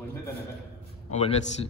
On va le mettre en avant. On va le mettre ici.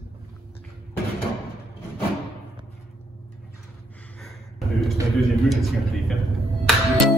Un deuxième mur que tu as fait?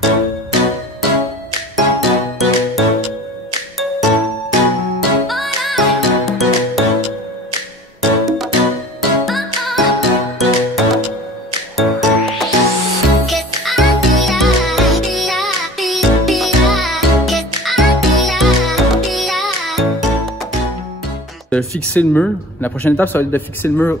Fixer le mur. La prochaine étape, ça va être de fixer le mur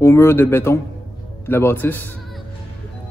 au mur de béton de la bâtisse.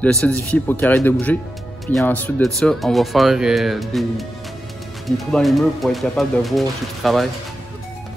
De le solidifier pour qu'il arrête de bouger. Puis ensuite de ça, on va faire euh, des, trous dans les murs pour être capable de voir ceux qui travaillent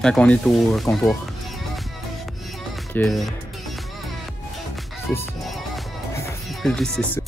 quand on est au euh, comptoir. C'est ça. C'est ça.